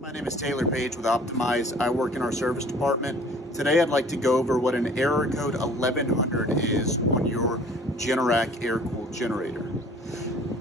My name is Taylor Page with Optimize. I work in our service department. Today I'd like to go over what an error code 1100 is on your Generac air-cooled generator.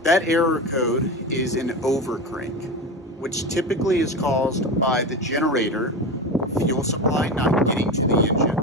That error code is an overcrank, which typically is caused by the generator fuel supply not getting to the engine,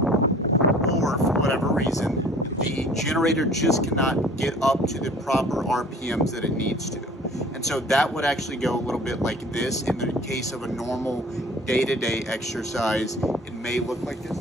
or for whatever reason, the generator just cannot get up to the proper RPMs that it needs to. And so that would actually go a little bit like this. In the case of a normal day-to-day -day exercise, it may look like this.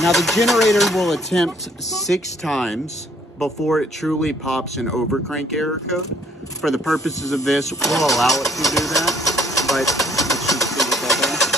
Now the generator will attempt six times before it truly pops an overcrank error code. For the purposes of this, we'll allow it to do that, but let's just see what that does.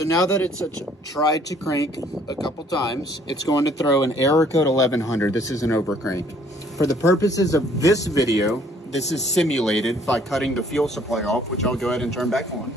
So now that it's tried to crank a couple times, it's going to throw an error code 1100. This is an overcrank. For the purposes of this video, this is simulated by cutting the fuel supply off, which I'll go ahead and turn back on.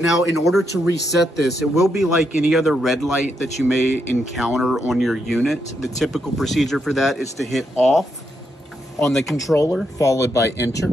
Now, in order to reset this, it will be like any other red light that you may encounter on your unit. The typical procedure for that is to hit off on the controller, followed by enter.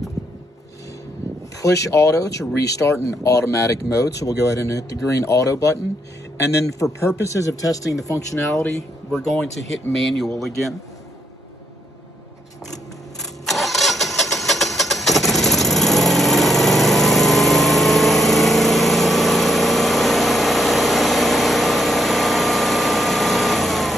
Push auto to restart in automatic mode. So we'll go ahead and hit the green auto button. And then for purposes of testing the functionality, we're going to hit manual again.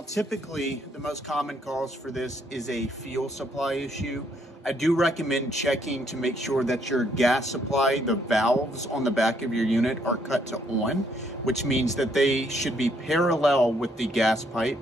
Now, typically, the most common cause for this is a fuel supply issue. I do recommend checking to make sure that your gas supply, the valves on the back of your unit are cut to on, which means that they should be parallel with the gas pipe.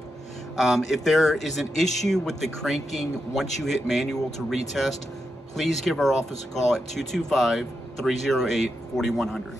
Um, if there is an issue with the cranking once you hit manual to retest, please give our office a call at 225 308 4100.